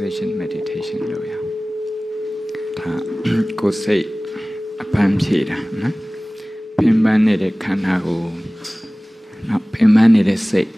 relaxation meditation လို့ရအောင်ဒါကိုယ်စိတ်အပန်းဖြေတာနော်ပင်ပန်းနေတဲ့ခန္ဓာကိုနော်ပင်ပန်းနေတဲ့စိတ်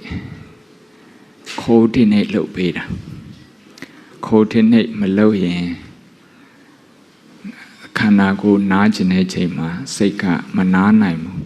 ခိုးတင်နဲ့လှုပ်ပေးတာခိုးတင်နဲ့မလှုပ်ရင်ခန္ဓာကိုယ်နားကျင်တဲ့ချိန်မှာစိတ်ကမနားနိုင်ဘူး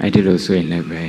အဲ့ဒီလိုဆိုရင်လည်းပဲ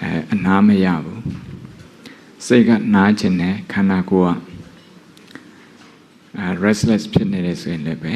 အဲအနားမရဘူး စိတ်ကနားကျင်တယ်ခန္ဓာကိုယ်ကအဲ restless ဖြစ်နေတယ်ဆိုရင်လည်းပဲ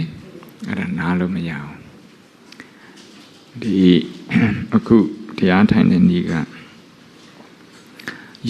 အဲ့ဒါနားလို့မရဘူးဒီအခုတရားထိုင်တဲ့နေ့က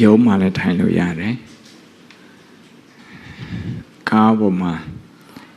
ယုံမှလည်းထိုင်လို့ရတယ်ကားပေါ်မှာ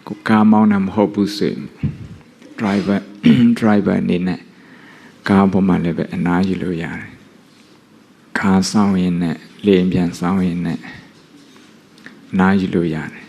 ကိုကားမောင်းတာမဟုတ်ဘူးဆိုရင် driver driver အနေနဲ့ကားပေါ်မှာလည်းပဲအနားယူလို့ရတယ်ကားဆောင်ရင်နဲ့လေရင်ပြန်ဆောင်ရင်နဲ့အနားယူလို့ရတယ်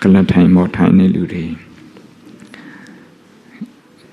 ကလတ်ထိုင်ပေါ်ထိုင်နေလူတွေ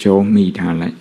ကြောမိထားလိုက်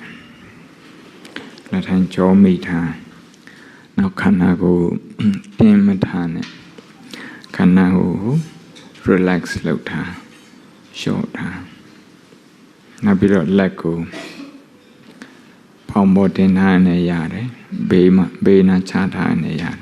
လက်ထိုင်ကြောမိထားနောက်ခန္ဓာကိုတင်းမထားနဲ့ခန္ဓာကို relax လုပ်ထားလျှော့ထားနောက်ပြီးတော့လက်ကိုဖောင်ပေါ်တင်ထားနေရတယ်ဘေးမှာဘေးနာချထားနေရတယ်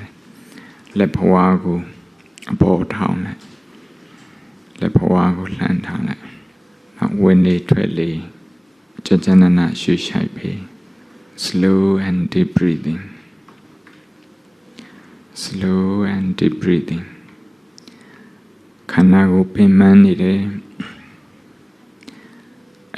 လက်ဖွားကိုအပေါ်ထောင်းလိုက်လက်ဖွားကိုလှမ်းထားလိုက်နောက်ဝင်လေထွက်လေကြကြနနရှုရှိုက်ပြီး slow and deep breathing slow and deep breathing ခန္ဓာကိုပင်ပန်းနေတယ်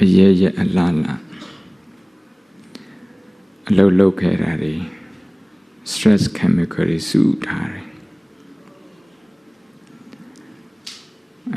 အရဲရဲအလားလားအလုတ်လုတ်ခဲ့တာတွေ stress chemical တွေစုထားတယ်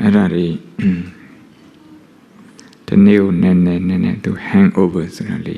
အဲ့ဒါတွေတနေ့ကိုနည်းနည်းနည်းနည်းသူ hangover ဆိုတာလေ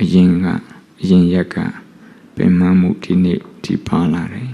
အရင်ကအရင်ရက်ကပင်မမှုဒီနေ့ဒီပါလာတယ်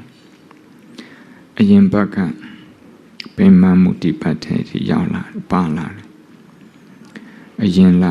အရင်ဘက်ကပင်မမှုဒီပတ်ထဲဒီရောက်လာပါလာတယ်အရင်လ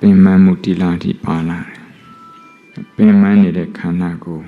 ပင်မမှုဒီလာဒီပါလာတယ် ပင်မနေတဲ့ခန္ဓာကို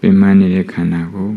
ပင်မနေတဲ့ခန္ဓာကို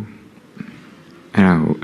အဲ့ဒါကို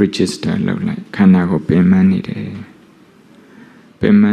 register လုပ်လိုက်ခန္ဓာကိုပင်မနေတယ်ပင်မ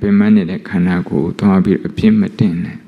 ပင်မနေတဲ့ခန္ဓာကိုသွားပြီးအပြစ်မတင်နဲ့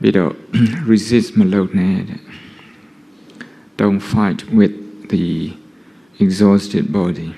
ပြီးတော့ resist မလုပ်နဲ့တဲ့ don't fight with the exhausted body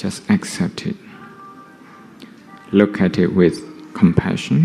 just accept it look at it with compassion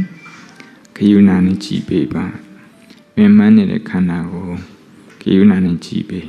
ခယုနာနဲ့ကြည်ပေးပါပင်မနေတဲ့ခန္ဓာကိုခယုနာနဲ့ကြည်ပေး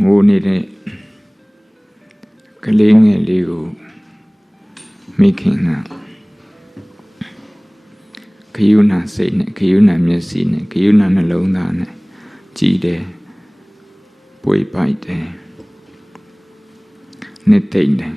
ငိုနေတဲ့ကလေးငယ်လေးကိုမိခင်ကခယုနာစိတ်နဲ့ခယုနာမျက်စိနဲ့ခယုနာနှလုံးသားနဲ့ကြည်တယ်ပွေပိုက်တယ်နှစ်သိမ့်တယ်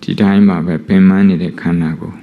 ဒီတိုင်းမှာပဲပင်ပန်းနေတဲ့ခန္ဓာကို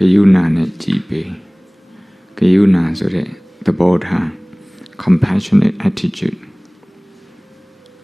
ဂယုဏနဲ့ကြည်ပေးဂယုဏဆိုတဲ့သဘောထား compassionate attitude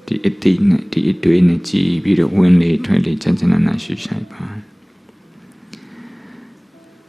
ဒီအတိနဲ့ဒီအတွေ့နဲ့ကြည်ပြီးတော့ဝင်လေထွက်လေချမ်းချမ်းနာရှုရှိုက်ပါ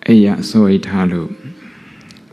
အဲ့ရဆိုရထားလို့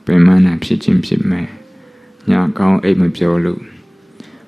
ပင်မနာဖြစ်ခြင်းဖြစ်မယ်ညာကောင်းအိတ်မပြောလို့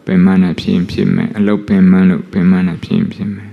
ပင်မနာဖြစ်ရင်ဖြစ်မယ်အလုတ်ပင်မလို့ပင်မနာဖြစ်ရင်ဖြစ်မယ်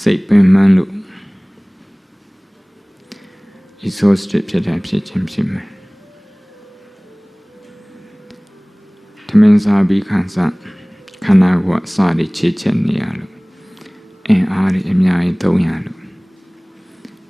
စိတ်ပင်မလို့ exhausted ဖြစ်တာဖြစ်ခြင်းဖြစ်မယ်ထမင်းစားပြီးခံစားခန္ဓာကိုယ်အစာတွေချေချက်နေရလို့အင်အားတွေအများကြီးသုံးရလို့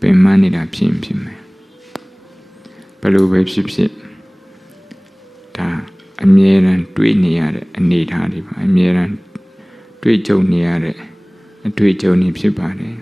ပင်မနေတာဖြစ်ရင်ဖြစ်မယ်ဘယ်လိုပဲဖြစ်ဖြစ်ဒါအမြဲတမ်းတွေးနေရတဲ့အနေအထားတွေပါအမြဲတမ်းတွေးကြုံနေရတဲ့အတွေ့အကြုံတွေဖြစ်ပါတယ်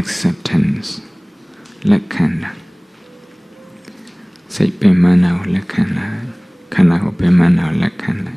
acceptance လက်ခံတာစိတ်ပင်မနာကိုလက်ခံတာခန္ဓာကိုပင်မနာကိုလက်ခံတာ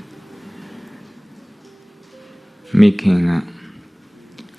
မိခင်က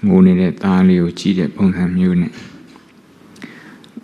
ငိုနေတဲ့သားလေးကိုကြည့်တဲ့ပုံစံမျိုးနဲ့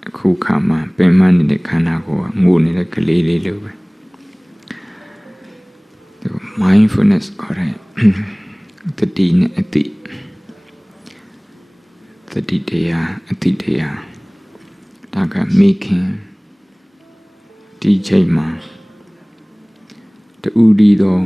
အခုခါမှာပင်မနေတဲ့ခန္ဓာကိုငိုနေတဲ့ကလေးလေးလိုပဲဒီ mindfulness ခေါ်တဲ့တတိနဲ့အတိတတိတရားအတိတရား ဒါကမိခင်ဒီချိန်မှာတူဒီတော့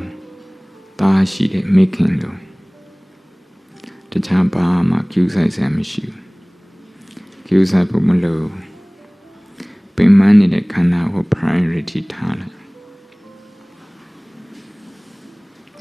တားရှိတဲ့မိခင်တို့တခြားဘာမှကျူးဆိုင်ဆရာမရှိဘူးကျူးဆိုင်ဖို့မလိုပင်မနေတဲ့ခန္ဓာကို priority ထားလိုက်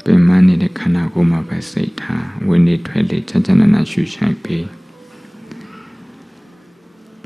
ပင်မနေတဲ့ခန္ဓာကိုယ်မှာပဲစိတ်ထားဝင်နေထွက်လေချမ်းချမ်းနာနာရှူဆိုင်ပြီး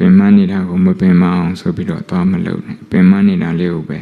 ပင်မနေတာကိုမပင်မအောင်ဆိုပြီးတော့သွားမလုပ်နဲ့ပင်မနေတာလေးကိုပဲ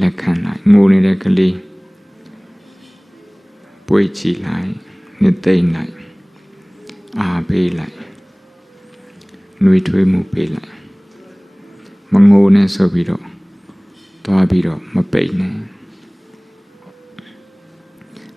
လက်ခံလိုက်ငိုနေတဲ့ကလေးပွေ့ချလိုက်နှစ်သိမ့်လိုက်အားပေးလိုက်နှွေးထွေးမှုပေးလိုက်မငိုနဲ့ဆိုပြီးတော့သွားပြီးတော့မပိတ်နဲ့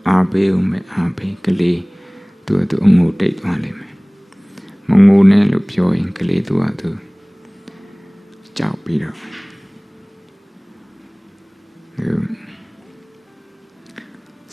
အားပေးဦးမယ်အားပေးကလေးသူကသူအငိုတိတ်သွားလိမ့်မယ် မငိုနဲ့လို့ပြောရင်ကလေးသူကသူကြောက်ပြီးတော့သူ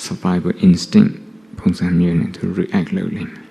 survival instinct ပုံစံမျိုးနဲ့သူ react လုပ်လိမ့်မယ်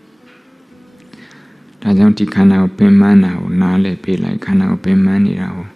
ဒါကြောင့်ဒီခန္ဓာကိုပင်ပန်းတာကိုနားလည်ပေးလိုက်ခန္ဓာကိုပင်ပန်းနေတာကို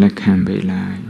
လက်ခံပေးလိုက်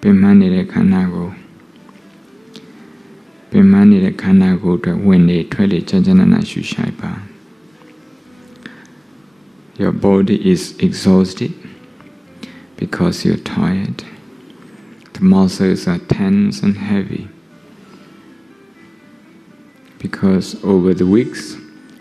ပင်ပန်းနေတဲ့ခန္ဓာကိုပင်ပန်းနေတဲ့ခန္ဓာကိုယ်အတွက်ဝင်နေထွက်လေချမ်းချမ်းနာနာရှုရှိုက်ပါ Your body is exhausted because you're tired. The muscles are tense and heavy. Because over the weeks,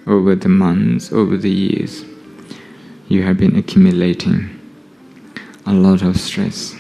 over the months, over the years, you have been accumulating a lot of stress.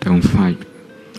Don't fight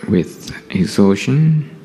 with exhaustion.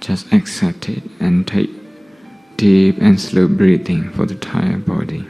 Just accept it and take deep and slow breathing for the entire body.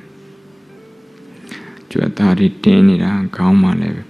ကြွက်သားတွေတင်းနေတာခေါင်းမှာလည်း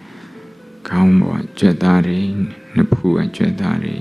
ခေါင်းပေါ်ကြွက်သားတွေနှစ်ဖူးကကြွက်သားတွေ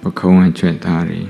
ပခုံးကကြွက်သားတွေ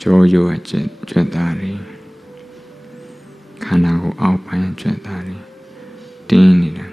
ကြောရိုးကကြွက်ကြွက်သားတွေခန္ဓာကိုယ်အောက်ပိုင်းကြွက်သားတွေတင်းနေတာ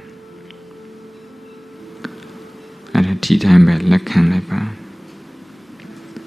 အဲ့ဒါဒီတိုင်းပဲလက်ခံလိုက်ပါ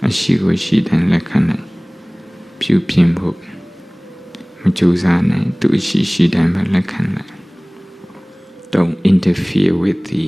အရှိကိုရှိတိုင်းလက်ခံလိုက်ဖြူပြင်းဖို့မကြိုးစားနဲ့သူအရှိရှိတိုင်းပဲလက်ခံလိုက် don't interfere with the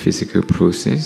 physical process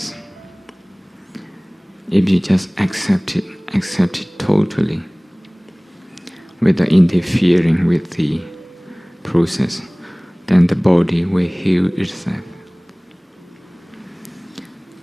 if you just accept it accept it totally without interfering with the process then the body will heal itself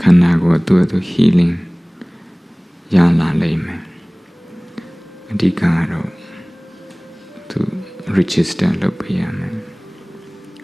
ခန္ဓာကိုယ်သူ့သူ healing ရလာလိမ့်မယ်အဓိကကတော့သူ register လုပ်ပေးရမယ်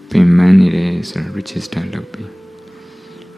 ပင်မနေတယ်ဆိုတော့ register လုပ်ပေး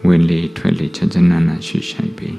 ဝင်လေထွက်လေချက်ချက်နာနာရှုရှိုက်ပေး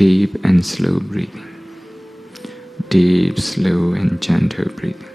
deep and slow breathing deep slow and gentle breathing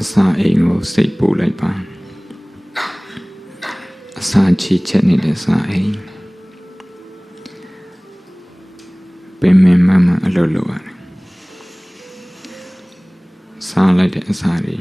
အစာအိမ်ကိုစိတ်ပို့လိုက်ပါအစာချီချက်နေတဲ့စာအိမ် ပင်မမမအလုပ်လုပ်ရတယ်စားလိုက်တဲ့အစာတွေ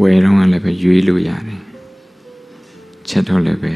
ဝယ်တော့လည်းပဲရွေးလို့ရတယ်ချက်တော့လည်းပဲ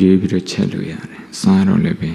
ရွေးပြီးတော့ချက်လို့ရတယ်စားတော့လည်းပဲ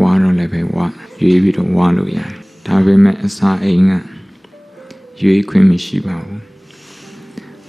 ဝါတော့လည်းပဲဝါရွေးပြီးတော့ဝါလို့ရတယ်ဒါပေမဲ့အစာအိမ်ကရွေးခွင့်မရှိပါဘူး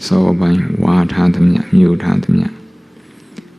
စောပိုင်းဝါထားသမျှမြို့ထားသမျှ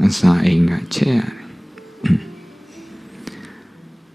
အစာအိမ်ကချက်ရတယ်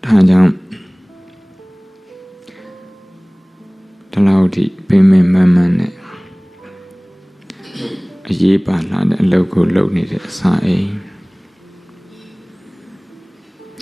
ဒါကြောင့်ဒီလောက်ထိပင်ပင်မန်းမန်းနဲ့အရေးပါလာတဲ့အလုပ်ကိုလုပ်နေတဲ့အစာအိမ်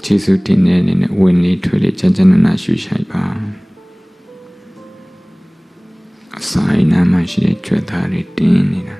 ခြေစုတင်နေနေနဲ့ဝင်လေထွက်လေချမ်းချမ်းနာနာရှူရှိုက်ပါအစာအိမ်နားမှာရှိတဲ့ကြွက်သားတွေတင်းနေတာ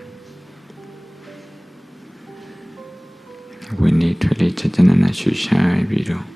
ဝင်လေထွက်လေချမ်းချမ်းနာနာရှူရှိုက်ပြီးတော့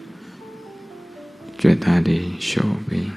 ကြွက်သားတွေလျှော့ပြီး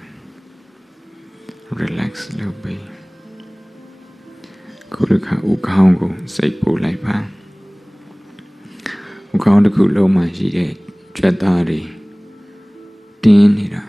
relax လုပ်ပြီးခုတစ်ခါဥခေါင်းကိုစိတ်ပို့လိုက်ပါဥခေါင်းတစ်ခုလုံးမှရှိတဲ့ကြွက်သားတွေတင်းနေတာ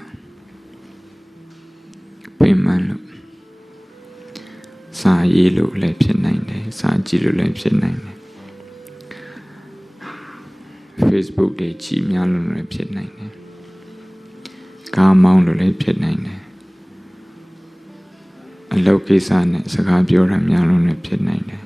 ပြင်မှန်းလို့စာရေးလို့လည်းဖြစ်နိုင်တယ်စာကြည့်လို့လည်းဖြစ်နိုင်တယ် Facebook တွေကြည့်များလို့လည်းဖြစ်နိုင်တယ် ကားမောင်းလို့လည်းဖြစ်နိုင်တယ်အလုပ်ကိစ္စနဲ့စကားပြောတာများလို့လည်းဖြစ်နိုင်တယ်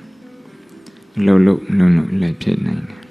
အလုပ်လုပ်လို့လည်းဖြစ်နိုင်တယ်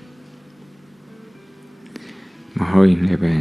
မဟုတ်ရင်လည်းပဲ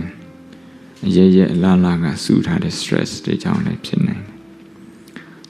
အရေးရအလားလားကစူထားတဲ့ stress တွေကြောင့်လည်းဖြစ်နိုင်တယ်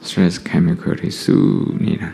stress chemical တွေစူနေတာ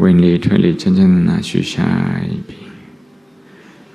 ဝင်လေထွက်လေချမ်းချမ်းသာသာရှူရှိုက်ပြီး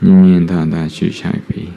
ညင်ညင်သာသာရှူရှိုက်ပြီး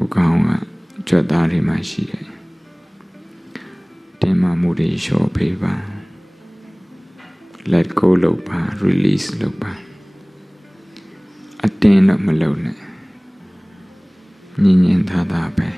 ဥကောင်းကကြွက်သားတွေမှရှိတယ်တင်မာမှုတွေလျှော့ပေးပါ let go လုပ်ပါ release လုပ်ပါအတင်းတော့မလုပ်နဲ့ညင်ညင်သာသာပဲ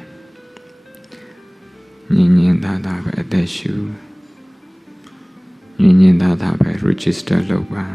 ညင်ညင်သာသာပဲအသက်ရှူညင်ညင်သာသာပဲ register လုပ်ပါ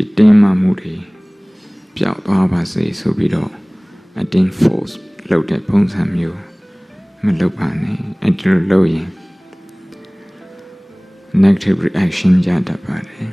ဒီတင်းမာမှုတွေပျောက်သွားပါစေဆိုပြီးတော့အတင်း force လုပ်တဲ့ပုံစံမျိုးမလုပ်ပါနဲ့အဲ့ဒီလိုလုပ်ရင် negative reaction ရတတ်ပါတယ်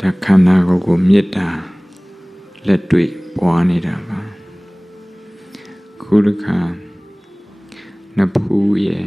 ဒါခန္ဓာကိုယ်ကိုမေတ္တာလက်တွေ့ပွားနေတာပါခုတစ်ခါနဖူးရဲ့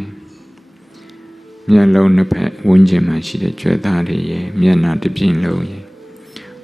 မျက်လုံးနှစ်ဖက်ဝန်းကျင်မှာရှိတဲ့ကြွယ်သားတွေရဲ့မျက်နှာတစ်ပြင်လုံးရဲ့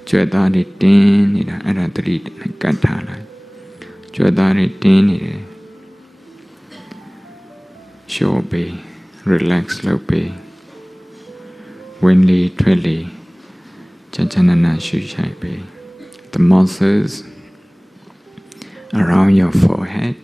ကြွယ်သားတွေတင်းနေတာအဲ့ဒါတတိနဲ့ကတ်ထားလိုက်ကြွယ်သားတွေတင်းနေတယ်ရှော့ပေး relax လုပ်ပေးဝင်လေထွက်လေချမ်းချမ်းနာနာရှူရှိုက်ပေး the muscles around your forehead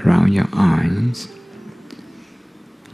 around your eyes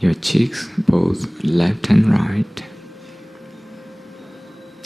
your cheeks both left and right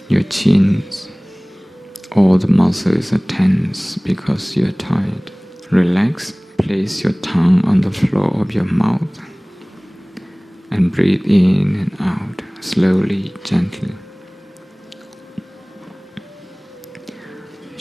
your chins all the muscles are tense because you're tired relax place your tongue on the floor of your mouth and breathe in and out slowly, gently.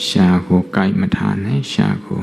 ရှာကိုကြိုက်မထားနဲ့ရှာကို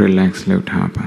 relax လုပ်ထားပါ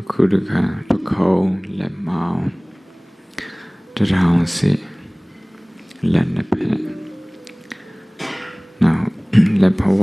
အခုတခါတစ်ခုံးလက်မောင်းတထောင်စစ်လက်နှစ်ဖက်နောက်လက်ဘဝ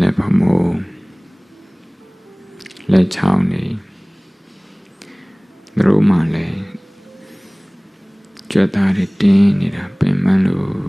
လက်ဖမိုးလက်ချောင်းနေသူတို့မှလည်းကြွက်သားတွေတင်းနေတာပင်မလို့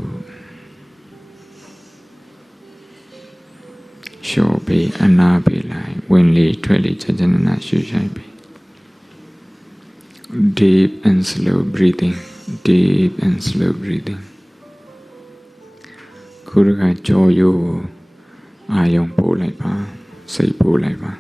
ရှော့ပေးအနာပေးလိုက်ဝင်လေထွက်လေချက်ချက်နာရှူရှိုက်ပေး deep and slow breathing deep and slow breathing ခုရကကြောရိုးအာယုံပို့လိုက်ပါစိတ်ပို့လိုက်ပါ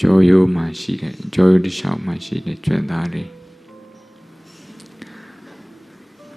ကြောရိုးမှာရှိတဲ့ကြောရိုးတစ်လျှောက်မှာရှိတဲ့ကြွက်သားတွေ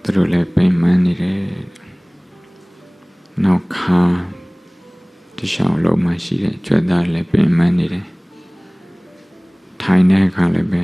သူတို့လည်းပိန်မှန်းနေတယ် နောက်ခါတစ်လျှောက်လုံးမှာရှိတဲ့ကြွက်သားလည်းပိန်မှန်းနေတယ်ထိုင်တဲ့အခါလည်းပဲ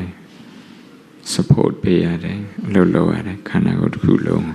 support ပေးရတယ်အလုပ်လုပ်ရတယ်ခန္ဓာကိုယ်တစ်ခုလုံး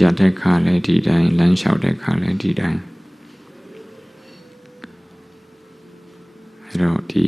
ရတဲ့ခါလည်းဒီတိုင်းလမ်းလျှောက်တဲ့ခါလည်းဒီတိုင်းအဲ့တော့ဒီ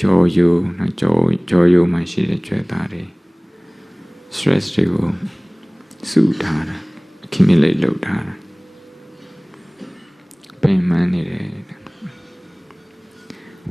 ကြောယိုနော်ကြောကြောယိုမှရှိတဲ့ကြွယ်သားတွေ stress တွေကိုစုထားတာ accumulate လုပ်ထားတာပင်မနေတယ်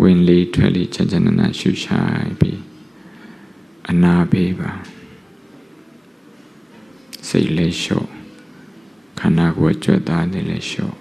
ဝင်လေထွက်လေချမ်းချမ်းနာနာရှူရှိုက်ပြီးအနာပေးပါစိတ်လေးလျှော့ခန္ဓာကိုယ်ကြွက်သားနေလေးလျှော့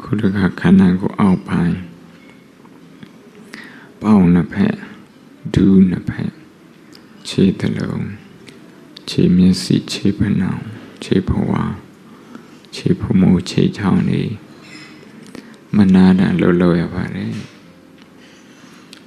ခုတကခန္ဓာကိုယ်အောက်ပိုင်းပေါင်းနှစ်ဖက်ဒူးနှစ်ဖက်ခြေသလုံး ခြေမျက်စိခြေဖနှောင်ခြေဘဝခြေဖမိုးခြေချောင်းနေမနာတန်လှုပ်လှုပ်ရပါတယ်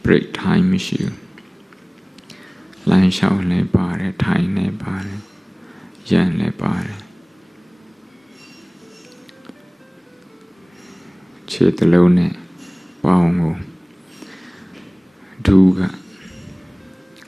break time မရှိဘူးလမ်းလျှောက်လည်းပါတယ်ထိုင်လည်းပါတယ်ရန်လည်းပါတယ်ခြေတစ်လုံးနဲ့ပေါင်းကိုဒူးက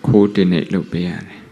coordinate လုပ်ပေးရတယ်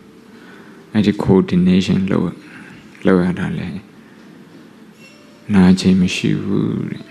အဲ့ဒီ coordination လုပ်လုပ်ရတာလေနားချိန်မရှိဘူးတဲ့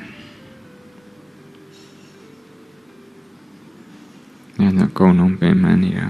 ညာဆိုအကုန်လုံးပင်ပန်းနေတာ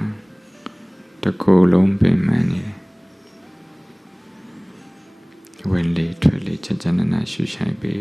တစ်ခုလုံးပင်ပန်းနေတယ်ဝင်လေထွက်လေချက်ချက်နက်နက်ရှူရှိုက်ပြီ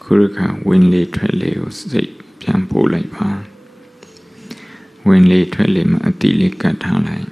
ခုရခဝင်လေထွက်လေကိုစိတ်ပြန်ပို့လိုက်ပါ ဝင်လေထွက်လေမှာအတိလေးကတ်ထားလိုက်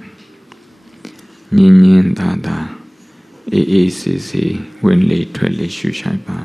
ညင်ညင်သာသာအေးအေးဆေးဆေးဝင်လေထွက်လေရှူရှိုက်ပါ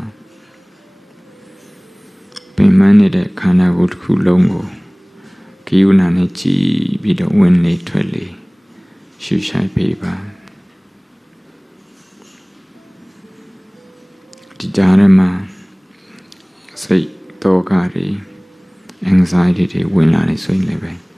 ပင်မနေတဲ့ခန္ဓာကိုယ်တစ်ခုလုံးကိုကိယုဏနဲ့ကြည်ပြီးတော့ဝင်လေထွက်လေရှူရှိုက်ပေးပါဒီကြားထဲမှာစိတ်တော့ကတွေ anxiety တွေဝင်လာနေဆိုရင်လည်းပဲ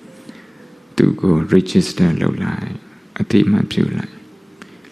သူကို register လုပ်လိုက်အတိမတ်ပြုလိုက်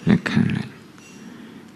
လက်ခံလိုက်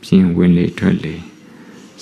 ပြင်ဝင်လေထွက်လေ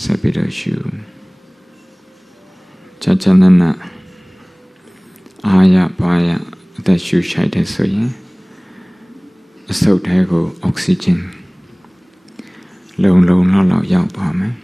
ဆက်ပြီးတော့ရှုချာချာနနအာရပါရအသက်ရှူရှိုက်တဲ့ဆိုရင်အဆုတ်ထဲကိုအောက်ဆီဂျင်လုံလုံလောက်လောက်ရောက်သွားမယ်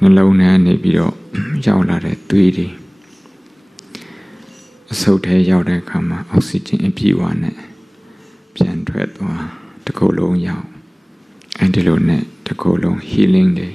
နှလုံးထဲနေပြီးတော့ရောက်လာတဲ့သွေးတွေ အဆုတ်ထဲရောက်တဲ့အခါမှာအောက်ဆီဂျင်အပြည့်အဝနဲ့ပြန်ထွက်သွားတစ်ခုလုံးရောက်အဲဒီလိုနဲ့တစ်ခုလုံး healing တွေ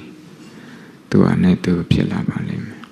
သူ့အနေနဲ့သူဖြစ်လာပါလိမ့်မယ်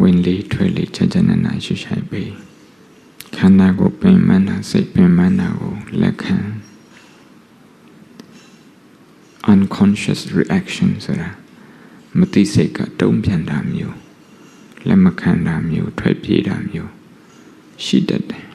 ဝင်လေထွက်လေချက်ချက်နဲ့နိုင်ရှိရှိပေးခန္ဓာကိုပင်မနာစိတ်ပင်မနာကိုလက်ခံ unconscious reaction ဆိုတာမသိစိတ်ကတုံ့ပြန်တာမျိုး လက်မခံတာမျိုးထွက်ပြေးတာမျိုးရှိတတ်တယ်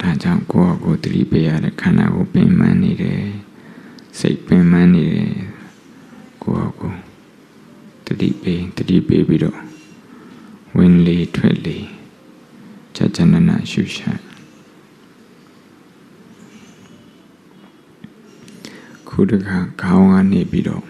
ဒါကြောင့်ကိုယ့်အကိုယ်သတိပေးရတဲ့ခန္ဓာကိုပင်ပန်းနေတယ်စိတ်ပင်ပန်းနေတယ်ကိုယ့်အကိုယ်သတိပေးသတိပေးပြီးတော့ဝင်လေထွက်လေချက်ချက်နက်နက်ရှုရှိုက်ခုတခါခေါင်းကနေပြီးတော့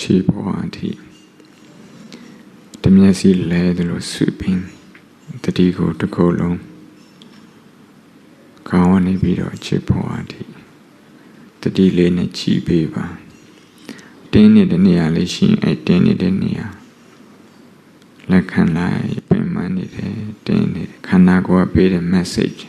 ခြေပေါ်အထိတ မျက်စိလဲတယ်လို့ဆွပင်းတတိကိုတစ်ခုလုံးခေါင်းကနေပြီးတော့ခြေပေါ်အထိတတိလေးနဲ့ခြိပေးပါတင်းနေတဲ့နေရာလေးရှိရင်အဲတင်းနေတဲ့နေရာလက်ခံလိုက်ပင်မနေတယ်တင်းနေတယ်ခန္ဓာကိုယ်ကပေးတဲ့ message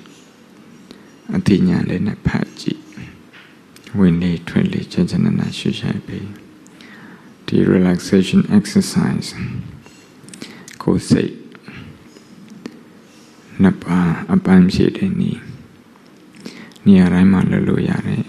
အသိဉာဏ်လေးနဲ့ဖတ်ကြည့်ဝင်လေထွက်လေချက်ချက်နာနာရှုရှိုက်ပေးဒီ relaxation exercise ကိုယ်စိတ်နှစ်ပါးအပန်းဖြေတဲ့နည်းနေရာတိုင်းမှာလုပ်လို့ရတယ်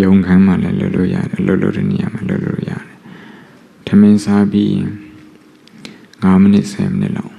ယုံခမ်းမှာလည်းလုပ်လို့ရတယ်လုပ်လို့တဲ့နေရာမှာလုပ်လို့ရတယ်ထမင်းစားပြီး9မိနစ်10မိနစ်လောက်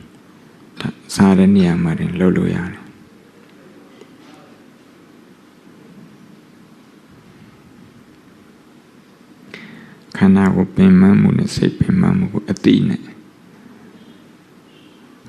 စားတဲ့နေရာမှာတင်လုပ်လို့ရတယ်ခ န္ဓာကိုပင်မမှုနဲ့စိတ်ပင်မမှုကိုအတိနဲ့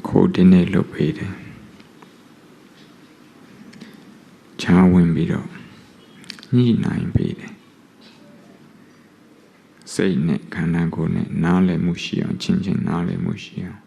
ခိုးတင်းနေလုပ်ပေးတယ်ချားဝင်ပြီးတော့ညှိနိုင်ပေးတယ်စိတ်နဲ့ခန္ဓာကိုယ်နဲ့နားလည်မှုရှိအောင်ချင်းချင်းနားလည်မှုရှိအောင်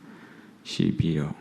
ရှိပြီးတော့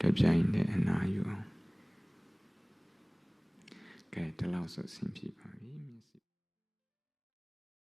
တပြိုင်တည်းအနာယူအောင်ကဲဒီလောက်ဆိုဆင်ပြေပါပြီ